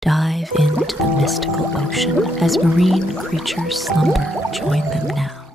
dive into the mystical ocean as marine creatures slumber. Join them now